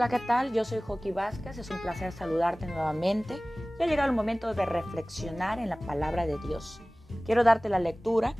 Hola, ¿qué tal? Yo soy Joaquín Vázquez, es un placer saludarte nuevamente. Ya ha llegado el momento de reflexionar en la palabra de Dios. Quiero darte la lectura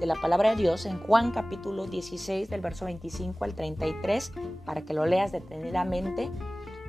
de la palabra de Dios en Juan capítulo 16 del verso 25 al 33 para que lo leas detenidamente,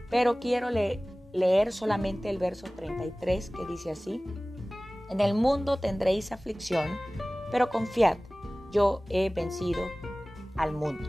pero quiero leer solamente el verso 33 que dice así, en el mundo tendréis aflicción, pero confiad, yo he vencido al mundo.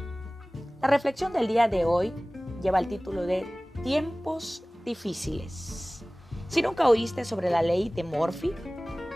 La reflexión del día de hoy lleva el título de Tiempos difíciles. Si nunca oíste sobre la ley de Murphy,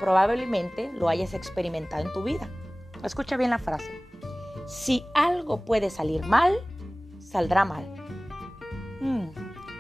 probablemente lo hayas experimentado en tu vida. Escucha bien la frase. Si algo puede salir mal, saldrá mal. Hmm,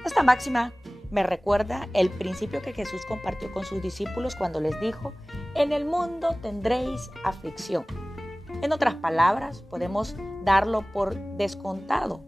esta máxima me recuerda el principio que Jesús compartió con sus discípulos cuando les dijo, en el mundo tendréis aflicción. En otras palabras, podemos darlo por descontado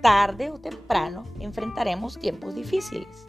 tarde o temprano enfrentaremos tiempos difíciles.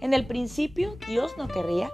En el principio Dios no quería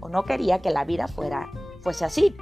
o no quería que la vida fuera fuese así.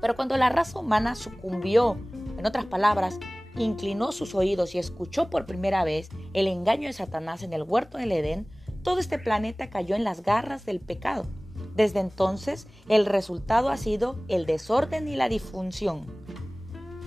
Pero cuando la raza humana sucumbió, en otras palabras, inclinó sus oídos y escuchó por primera vez el engaño de Satanás en el huerto del Edén, todo este planeta cayó en las garras del pecado. Desde entonces, el resultado ha sido el desorden y la disfunción.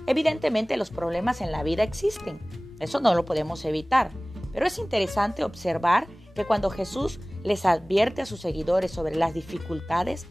Evidentemente, los problemas en la vida existen, eso no lo podemos evitar. Pero es interesante observar que cuando Jesús les advierte a sus seguidores sobre las dificultades,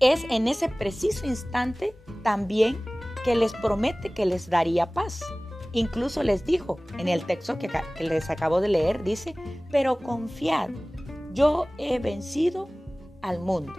es en ese preciso instante también que les promete que les daría paz. Incluso les dijo en el texto que, les acabo de leer, dice, pero confiad, yo he vencido al mundo.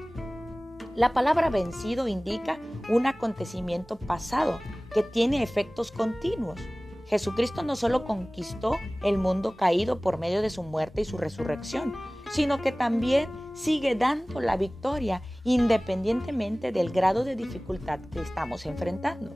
La palabra vencido indica un acontecimiento pasado que tiene efectos continuos. Jesucristo no solo conquistó el mundo caído por medio de su muerte y su resurrección, sino que también sigue dando la victoria independientemente del grado de dificultad que estamos enfrentando.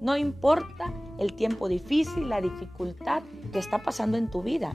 No importa el tiempo difícil, la dificultad que está pasando en tu vida,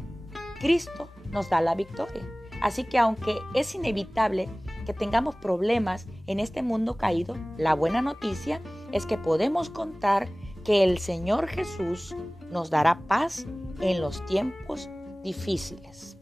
Cristo nos da la victoria. Así que aunque es inevitable que tengamos problemas en este mundo caído, la buena noticia es que podemos contar que el Señor Jesús nos dará paz en los tiempos difíciles.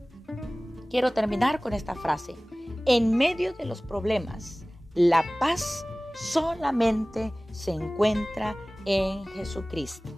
Quiero terminar con esta frase. En medio de los problemas, la paz solamente se encuentra en Jesucristo.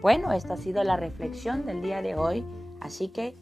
Bueno, esta ha sido la reflexión del día de hoy, así que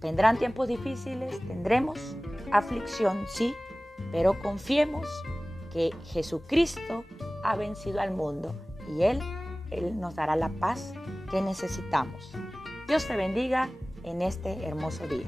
tendrán tiempos difíciles, tendremos aflicción, sí, pero confiemos que Jesucristo ha vencido al mundo y Él, Él nos dará la paz que necesitamos. Dios te bendiga en este hermoso día.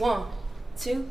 One, two,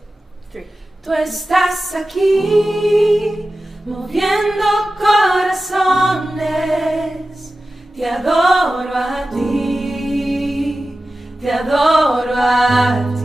three. Tú estás aquí moviendo corazones. Te adoro a ti, te adoro a ti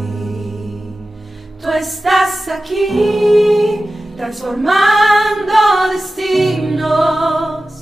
tú estás aquí transformando destinos.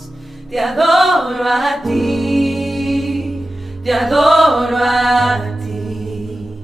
Te adoro a ti, te adoro a ti.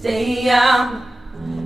Te amo,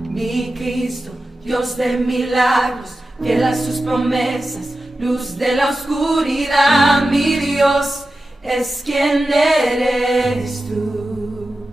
mi Cristo, Dios de milagros, fiel a sus promesas, luz de la oscuridad, mi Dios es quien eres tú.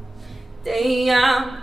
Te amo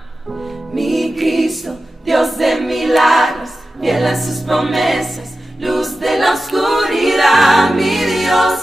fiel a sus promesas, luz de la oscuridad, mi Dios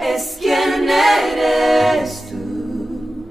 es quien eres tú.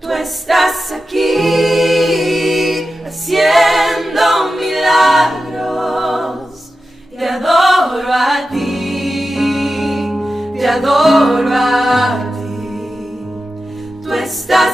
Tú estás aquí haciendo milagros. Te adoro a ti, te adoro a ti. Tú estás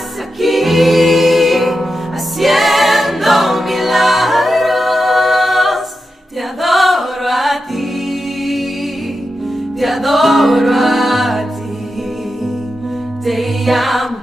a ti, te amo,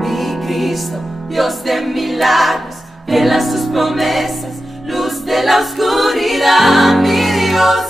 mi Cristo, Dios de milagros, fiel a sus promesas, luz de la oscuridad, mi Dios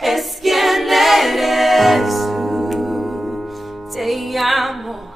es quien eres. Te amo,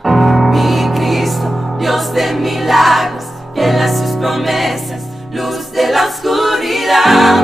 mi Cristo, Dios de milagros fiel sus promesas, luz de la oscuridad,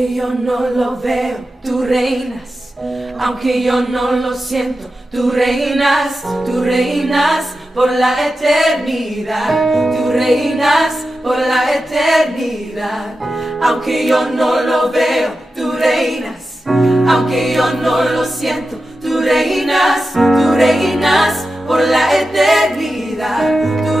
no lo veo, tú reinas. Aunque yo no lo siento, tú reinas, tú reinas por la eternidad. Tú reinas por la eternidad. Aunque yo no lo veo, tú reinas. Aunque yo no lo siento, tú reinas, tú reinas por la eternidad. Tú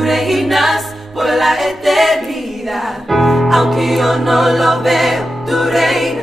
reinas por la eternidad. Aunque yo no lo veo, tú reinas.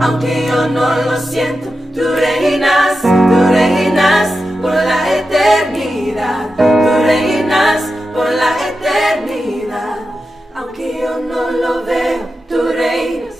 Aunque yo no lo siento, tú reinas, tú reinas por la eternidad. Tú reinas por la eternidad. Aunque yo no lo veo, tú reinas.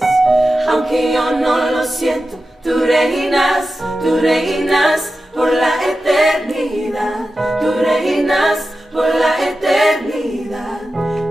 Aunque yo no lo siento, tú reinas, tú reinas por la eternidad. Tú reinas por la eternidad.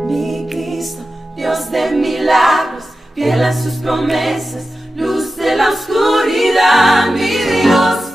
Mi Cristo, Dios de milagros, fiel sus promesas, luz de la oscuridad. Mi Dios